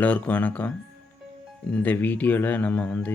எல்லோருக்கும் வணக்கம். இந்த வீடியோவில் நம்ம வந்து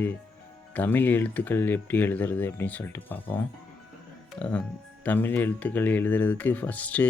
தமிழ் எழுத்துக்கள் எப்படி எழுதுறது அப்படின்னு சொல்லிட்டு பார்ப்போம். தமிழ் எழுத்துக்கள் எழுதுறதுக்கு ஃபஸ்ட்டு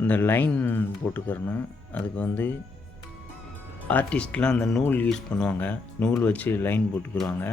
இந்த லைன் போட்டுக்கிறணும். அதுக்கு வந்து ஆர்டிஸ்ட்லாம் அந்த நூல் யூஸ் பண்ணுவாங்க. நூல் வச்சு லைன் போட்டுக்குருவாங்க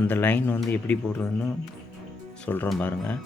அந்த லைன் வந்து எப்படி போடுறதுன்னு சொல்கிறோம் பாருங்கள்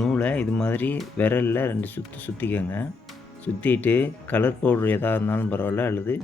நூலை இது மாதிரி விரலில் ரெண்டு சுற்றி சுற்றிக்கோங்க சுற்றிட்டு கலர் பவுடர் எதாக இருந்தாலும் பரவாயில்ல அல்லது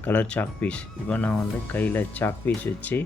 கலர் சாக் பீஸ் இப்போ நான் வந்து கையில் சாக் பீஸ் வச்சு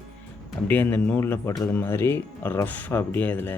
அப்படியே அந்த நூலில் படுறது மாதிரி ரஃப்பாக அப்படியே அதில்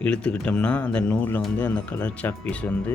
இழுத்துக்கிட்டோம்னா அந்த நூலில் வந்து அந்த கலர் சாக் பீஸ் வந்து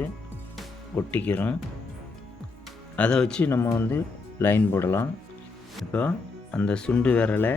ஒட்டிக்கிறோம். அதை வச்சு நம்ம வந்து லைன் போடலாம். இப்போ அந்த சுண்டு விரலை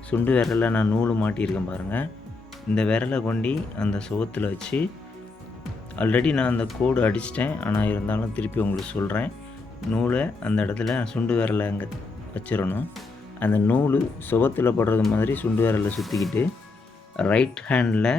சுண்டு விரலை நான் நூல் மாட்டியிருக்கேன் பாருங்கள் இந்த விரலை கொண்டு அந்த சுவத்தில் வச்சு ஆல்ரெடி நான் அந்த கோடு அடிச்சிட்டேன். ஆனால் இருந்தாலும் திருப்பி உங்களுக்கு சொல்கிறேன் நூலை அந்த இடத்துல சுண்டு விரலை அங்கே வச்சிடணும். அந்த நூல் சுவத்தில் படுறது மாதிரி சுண்டு விரலை சுற்றிக்கிட்டு ரைட் ஹேண்டில்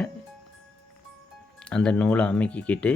அந்த நூலை அமைக்கிக்கிட்டு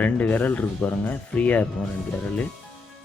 ரெண்டு விரல் இருக்கு பாருங்கள் ஃப்ரீயாக இருக்கும் ரெண்டு விரல்.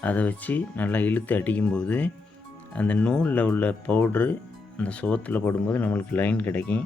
அதை வச்சு நல்லா இழுத்து அடிக்கும்போது அந்த நூலில் உள்ள பவுட்ரு அந்த சுவத்தில் படும்போது நம்மளுக்கு லைன் கிடைக்கும்.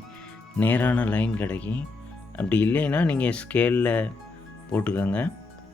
நேரான லைன் கிடைக்கும். அப்படி இல்லைன்னா நீங்கள் ஸ்கேலில் போட்டுக்கோங்க.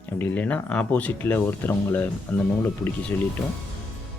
அப்படி இல்லைன்னா ஆப்போசிட்டில் ஒருத்தர் உங்களை அந்த நூலை பிடிக்க சொல்லிட்டோம்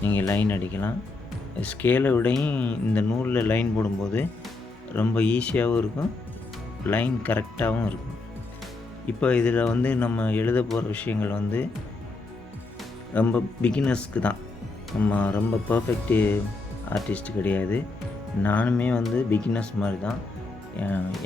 நீங்கள் லைன் அடிக்கலாம். ஸ்கேலை விடையும் இந்த நூலில் லைன் போடும்போது ரொம்ப ஈஸியாகவும் இருக்கும் லைன் கரெக்டாகவும் இருக்கும். இப்போ இதில் வந்து நம்ம எழுத போகிற விஷயங்கள் வந்து ரொம்ப பிகினர்ஸ்க்கு தான். நம்ம ரொம்ப பர்ஃபெக்ட் ஆர்டிஸ்ட் கிடையாது. நானுமே வந்து பிகினர்ஸ் மாதிரி தான்.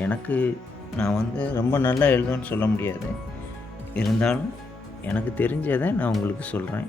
எனக்கு நான் வந்து ரொம்ப நல்லா எழுதுவேன்னு சொல்ல முடியாது. இருந்தாலும் எனக்கு தெரிஞ்சதை நான் உங்களுக்கு சொல்கிறேன்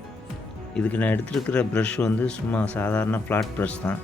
இதுக்கு நான் எடுத்திருக்கிற ப்ரஷ் வந்து சும்மா சாதாரண ஃப்ளாட் ப்ரஷ் தான்.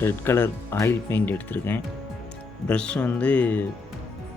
ரெட் கலர் ஆயில் பெயிண்ட் எடுத்திருக்கேன். ப்ரஷ் வந்து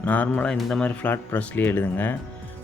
நார்மலாக இந்த மாதிரி ஃப்ளாட் ப்ரஷ்லேயே எழுதுங்க.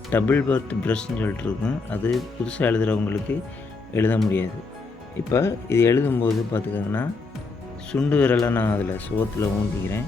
டபுள் பர்த் ப்ரஷ்னு சொல்லிட்டு இருக்கும். அது புதுசாக எழுதுகிறவங்களுக்கு எழுத முடியாது. இப்போ இது எழுதும்போது பார்த்துக்கோங்கன்னா சுண்டு விரலை நான் அதில் சுவத்தில் ஊண்டிக்கிறேன்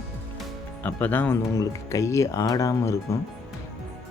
அப்போ தான் வந்து உங்களுக்கு கையை ஆடாமல் இருக்கும்.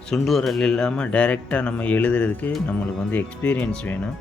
சுண்டு விரல் இல்லாமல் டைரெக்டாக நம்ம எழுதுறதுக்கு நம்மளுக்கு வந்து எக்ஸ்பீரியன்ஸ் வேணும்.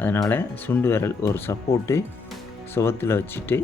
அதனால் சுண்டு விரல் ஒரு சப்போர்ட்டு சுவத்தில் வச்சுட்டு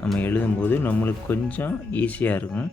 நம்ம எழுதும்போது நம்மளுக்கு கொஞ்சம் ஈஸியாக இருக்கும்.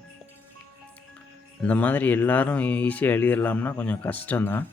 இந்த மாதிரி எல்லாரும் ஈஸியாக எழுதிடலாம்னா கொஞ்சம் கஷ்டம்தான்.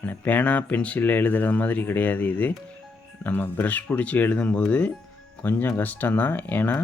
ஏன்னா பேனா பென்சிலில் எழுதுகிற மாதிரி கிடையாது இது. நம்ம ப்ரஷ் பிடிச்சி எழுதும்போது கொஞ்சம் கஷ்டம்தான். ஏன்னா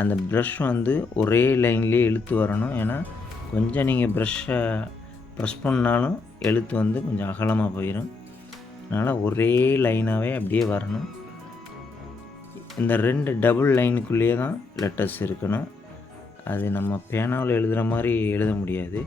அந்த ப்ரஷ் வந்து ஒரே லைன்லேயே இழுத்து வரணும். ஏன்னா கொஞ்சம் நீங்கள் ப்ரஷ்ஷை ப்ரெஸ் பண்ணாலும் எழுத்து வந்து கொஞ்சம் அகலமாக போயிடும் அதனால் ஒரே லைனாகவே அப்படியே வரணும். இந்த ரெண்டு டபுள் லைனுக்குள்ளேயே தான் லெட்டர்ஸ் இருக்கணும். அது நம்ம பேனாவில் எழுதுகிற மாதிரி எழுத முடியாது.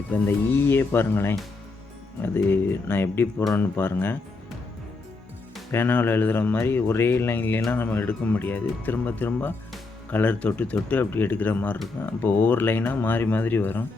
இப்போ இந்த e ஈயே பாருங்களேன். அது நான் எப்படி போகிறேன்னு பாருங்கள் பேனாவில் எழுதுகிற மாதிரி ஒரே லைன்லாம் நம்ம எடுக்க முடியாது. திரும்ப திரும்ப கலர் தொட்டு தொட்டு அப்படி எடுக்கிற மாதிரி இருக்கும். அப்போ ஒவ்வொரு லைனாக மாறி மாதிரி வரும்.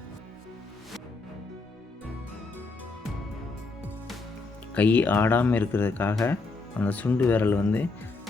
கை ஆடாமல் இருக்கிறதுக்காக அந்த சுண்டு விரல் வந்து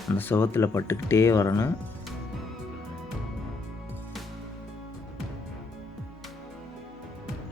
அந்த சுவத்தில் பட்டுக்கிட்டே வரணும்.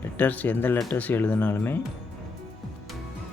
லெட்டர்ஸ் எந்த லெட்டர்ஸ் எழுதினாலுமே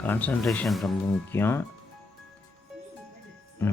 கான்சன்ட்ரேஷன் ரொம்ப முக்கியம்.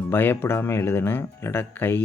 பயப்படாமல் எழுதணும். இல்லாட்டா கை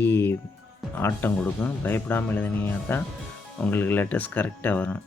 ஆட்டம் கொடுக்கும். பயப்படாமல் எழுதுனீங்கன்னா தான் உங்களுக்கு லெட்டர்ஸ் கரெக்டாக வரும்.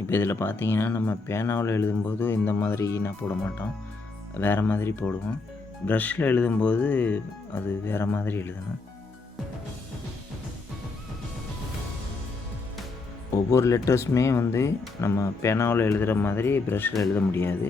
இப்போ இதில் பார்த்தீங்கன்னா நம்ம பேனாவில் எழுதும்போது இந்த மாதிரி e நான் போட மாட்டோம். வேறு மாதிரி போடுவோம். ப்ரஷில் எழுதும்போது அது வேறு மாதிரி எழுதணும். ஒவ்வொரு லெட்டர்ஸுமே வந்து நம்ம பேனாவில் எழுதுகிற மாதிரி ப்ரஷ்ஷில் எழுத முடியாது.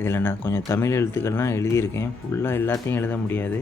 இதில் நான் கொஞ்சம் தமிழ் எழுத்துக்கள்லாம் எழுதியிருக்கேன். ஃபுல்லாக எல்லாத்தையும் எழுத முடியாது.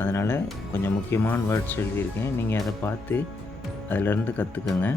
அதனால் கொஞ்சம் முக்கியமான வேர்ட்ஸ் எழுதியிருக்கேன். நீங்கள் அதை பார்த்து அதிலேருந்து கற்றுக்கோங்க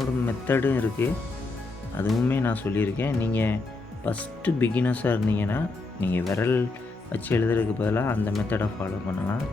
ஒரு மெத்தடும் இருக்குது அதுவுமே நான் சொல்லியிருக்கேன். நீங்கள் ஃபஸ்ட்டு பிகினர்ஸாக இருந்தீங்கன்னா நீங்கள் விரல் வச்சு எழுதுறதுக்கு பதிலாக அந்த மெத்தடை ஃபாலோ பண்ணலாம்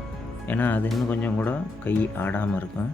ஏன்னா அது இன்னும் கொஞ்சம் கூட கை ஆடாமல் இருக்கும்.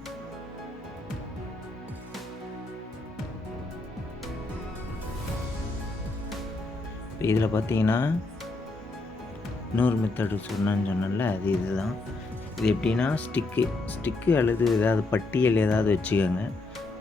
இதில் பார்த்தீங்கன்னா இன்னொரு மெத்தடு சொன்னேன்னு சொன்னல அது இதுதான். இது எப்படின்னா ஸ்டிக்கு ஸ்டிக்கு அல்லது ஏதாவது பட்டியல் ஏதாவது வச்சுக்கோங்க.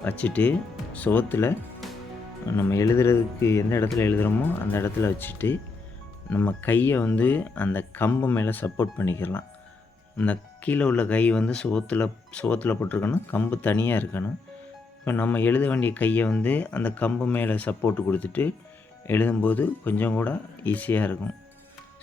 வச்சுட்டு சுவத்தில் நம்ம எழுதுறதுக்கு எந்த இடத்துல எழுதுகிறோமோ அந்த இடத்துல வச்சுட்டு நம்ம கையை வந்து அந்த கம்பு மேலே சப்போர்ட் பண்ணிக்கலாம். அந்த கீழே உள்ள கை வந்து சுவத்தில் சுவத்தில் போட்டிருக்கணும். கம்பு தனியாக இருக்கணும். இப்போ நம்ம எழுத வேண்டிய கையை வந்து அந்த கம்பு மேலே சப்போர்ட் கொடுத்துட்டு எழுதும்போது கொஞ்சம் கூட ஈஸியாக இருக்கும்.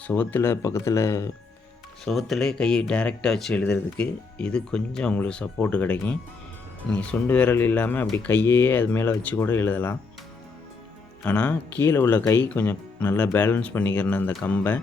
சுவத்தில் பக்கத்தில் சுவத்திலே கையை டைரெக்டாக வச்சு எழுதுறதுக்கு இது கொஞ்சம் உங்களுக்கு சப்போர்ட்டு கிடைக்கும். நீங்கள் சுண்டு விரல் இல்லாமல் அப்படி கையையே அது மேலே வச்சு கூட எழுதலாம். ஆனால் கீழே உள்ள கை கொஞ்சம் நல்லா பேலன்ஸ் பண்ணிக்கிறன அந்த கம்பை.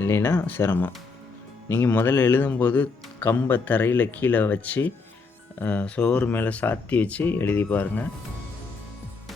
இல்லைன்னா சிரமம். நீங்கள் முதல்ல எழுதும்போது கம்பை தரையில் கீழே வச்சு சோறு மேலே சாத்தி வச்சு எழுதி பாருங்கள்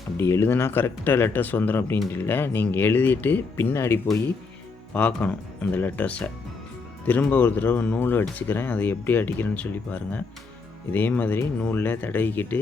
அப்படி எழுதுனா கரெக்டாக லெட்டர்ஸ் வந்துடும் அப்படின்ட்டு இல்லை. நீங்கள் எழுதிட்டு பின்னாடி போய் பார்க்கணும் அந்த லெட்டர்ஸை திரும்ப ஒரு தடவை நூல் அடிச்சுக்கிறேன். அதை எப்படி அடிக்கிறேன்னு சொல்லி பாருங்கள் இதே மாதிரி நூலில் தடவிக்கிட்டு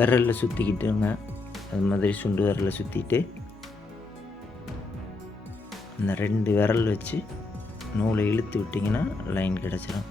விரலில் சுற்றிக்கிட்டுங்க அது மாதிரி சுண்டு விரலில் சுற்றிட்டு இந்த ரெண்டு விரல் வச்சு நூலை இழுத்து விட்டிங்கன்னா லைன் கிடச்சிரும்.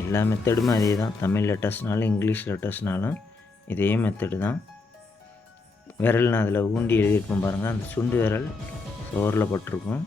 எல்லா மெத்தடுமே அதே தான் தமிழ் லெட்டர்ஸ்னாலும் இங்கிலீஷ் லெட்டர்ஸ்னாலும் இதே மெத்தடு தான். விரல் நான் அதில் ஊண்டி எழுதியிருப்பேன் பாருங்கள் அந்த சுண்டு விரல் சோரில் பட்டிருக்கும்.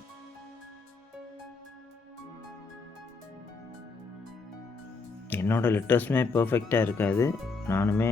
என்னோடய லெட்டர்ஸுமே பர்ஃபெக்டாக இருக்காது. நானுமே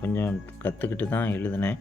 கொஞ்சம் கற்றுக்கிட்டு தான் எழுதினேன்.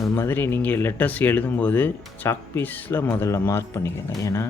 அது மாதிரி நீங்கள் லெட்டர்ஸ் எழுதும்போது சாக் பீஸில் முதல்ல மார்க் பண்ணிக்கோங்க. ஏன்னா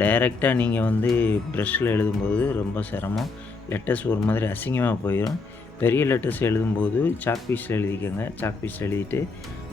டைரெக்டாக நீங்கள் வந்து ப்ரெஷ்ஷில் எழுதும்போது ரொம்ப சிரமம். லெட்டர்ஸ் ஒரு மாதிரி அசிங்கமாக போயிடும் பெரிய லெட்டர்ஸ் எழுதும்போது சாக் பீஸில் எழுதிக்கோங்க. சாக் பீஸில் எழுதிட்டு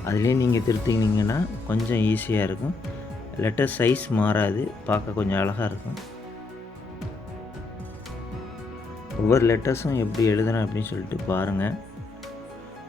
அதுலேயே நீங்கள் திருத்திக்கினீங்கன்னா கொஞ்சம் ஈஸியாக இருக்கும். லெட்டர் சைஸ் மாறாது. பார்க்க கொஞ்சம் அழகாக இருக்கும். ஒவ்வொரு லெட்டர்ஸும் எப்படி எழுதுகிறோம் அப்படின்னு சொல்லிட்டு பாருங்கள்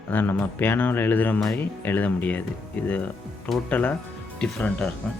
அதான் நம்ம பேனாவில் எழுதுகிற மாதிரி எழுத முடியாது. இது டோட்டலாக டிஃப்ரெண்ட்டாக இருக்கும்.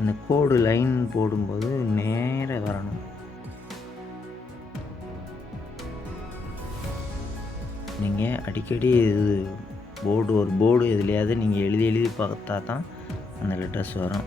அந்த கோடு லைன் போடும்போது நேராக வரணும். நீங்கள் அடிக்கடி இது போர்டு ஒரு போர்டு எதுலையாவது நீங்கள் எழுதி எழுதி பார்த்தா தான் அந்த லெட்டர்ஸ் வரும்.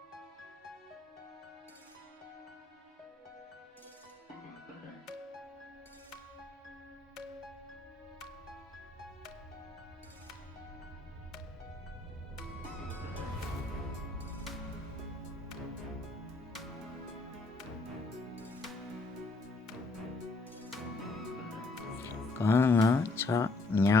சா ஞா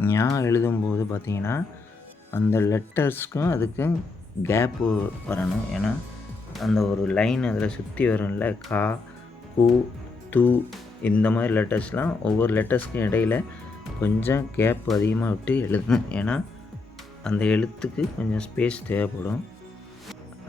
ஞா எழுதும்போது பார்த்தீங்கன்னா அந்த லெட்டர்ஸ்க்கும் அதுக்கும் கேப்பு வரணும். ஏன்னா அந்த ஒரு லைன் அதில் சுற்றி வரும்ல கா கு தூ இந்த மாதிரி லெட்டர்ஸ்லாம் ஒவ்வொரு லெட்டர்ஸ்க்கும் இடையில கொஞ்சம் கேப் அதிகமாக விட்டு எழுதணும். ஏன்னா அந்த எழுத்துக்கு கொஞ்சம் ஸ்பேஸ் தேவைப்படும்.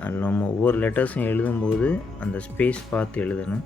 அது நம்ம ஒவ்வொரு லெட்டர்ஸும் எழுதும்போது அந்த ஸ்பேஸ் பார்த்து எழுதணும்.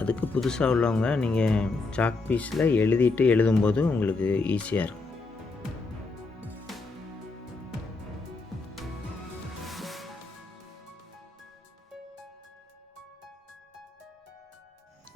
அதுக்கு புதுசாக உள்ளவங்க நீங்கள் சாக் பீஸில் எழுதிட்டு எழுதும்போது உங்களுக்கு ஈஸியாக இருக்கும்.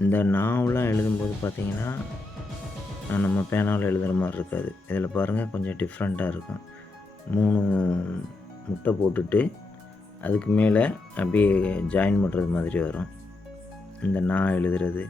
இந்த நாவெலாம் எழுதும்போது பார்த்திங்கன்னா நம்ம பேனாவில் எழுதுகிற மாதிரி இருக்காது. இதில் பாருங்கள் கொஞ்சம் டிஃப்ரெண்ட்டாக இருக்கும். மூணு முட்டை போட்டுட்டு அதுக்கு மேலே அப்படியே ஜாயின் பண்ணுறது மாதிரி வரும். இந்த நான் எழுதுறது.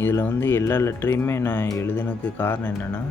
இதில் வந்து எல்லா லெட்டரையுமே நான் எழுதுனதுக்கு காரணம் என்னென்னா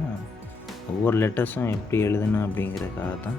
ஒவ்வொரு லெட்டர்ஸும் எப்படி எழுதணும் அப்படிங்கிறதுக்காக தான்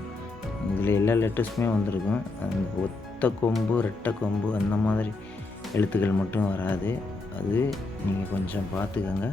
இதில் எல்லா லெட்டர்ஸுமே வந்திருக்கும். அந்த ஒத்த கொம்பு ரெட்டை கொம்பு அந்த மாதிரி எழுத்துக்கள் மட்டும் வராது. அது நீங்கள் கொஞ்சம் பார்த்துக்கோங்க.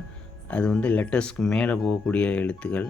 அது வந்து லெட்டர்ஸ்க்கு மேலே போகக்கூடிய எழுத்துக்கள்.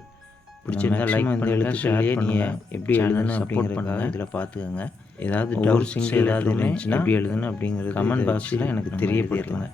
பிடிச்சிருந்தா லைக் இந்த எழுத்துக்களையே நீங்கள் எப்படி எழுதணும் அப்படிங்கிறதுக்காக இதில் பார்த்துக்கோங்க. ஏதாவது டவுட் சிங்கிள் ஏதாவது எப்படி எழுதணும் அப்படிங்கிறது கமெண்ட் பாக்ஸில் எனக்கு தெரியப்படுத்துங்க.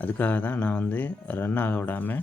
அதுக்காக தான் நான் வந்து ரன் ஆக விடாமல்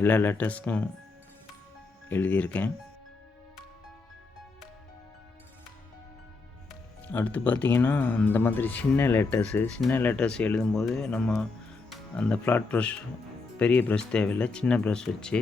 எல்லா லெட்டர்ஸ்க்கும் எழுதியிருக்கேன். அடுத்து பார்த்தீங்கன்னா இந்த மாதிரி சின்ன லெட்டர்ஸு சின்ன லெட்டர்ஸ் எழுதும்போது நம்ம அந்த ஃப்ளாட் ப்ரஷ் பெரிய ப்ரஷ் தேவையில்லை சின்ன ப்ரஷ் வச்சு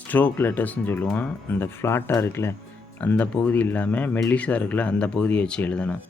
ஸ்ட்ரோக் லெட்டர்ஸ்னு சொல்லுவோம். அந்த ஃப்ளாட்டாக இருக்குல்ல அந்த பகுதி இல்லாமல் மெல்லிஸாக இருக்குல்ல அந்த பகுதியை வச்சு எழுதணும்.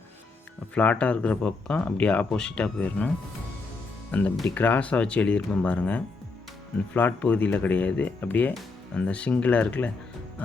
ஃப்ளாட்டாக இருக்கிற பக்கம் அப்படியே ஆப்போசிட்டாக போயிடணும் அந்த இப்படி கிராஸாக வச்சு எழுதியிருப்போம் பாருங்கள் அந்த ஃப்ளாட் பகுதியில் கிடையாது. அப்படியே அந்த சிங்கிளாக இருக்குல்ல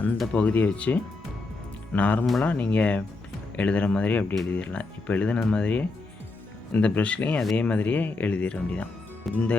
அந்த பகுதியை வச்சு நார்மலாக நீங்கள் எழுதுகிற மாதிரி அப்படி எழுதிடலாம். இப்போ எழுதுன மாதிரியே இந்த ப்ரஷ்லேயும் அதே மாதிரியே எழுதிட வேண்டியதான் இந்த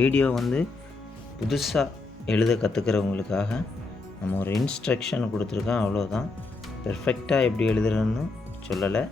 வீடியோ வந்து புதுசாக எழுத கற்றுக்கிறவங்களுக்காக நம்ம ஒரு இன்ஸ்ட்ரக்ஷன் கொடுத்துருக்கோம். அவ்வளோதான் பெர்ஃபெக்டாக எப்படி எழுதுறதுன்னு சொல்லலை.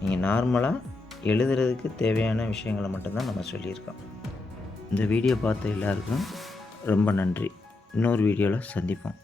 நீங்கள் நார்மலாக எழுதுறதுக்கு தேவையான விஷயங்களை மட்டும்தான் நம்ம சொல்லியிருக்கோம். இந்த வீடியோ பார்த்த எல்லாருக்கும் ரொம்ப நன்றி. இன்னொரு வீடியோவில் சந்திப்போம்.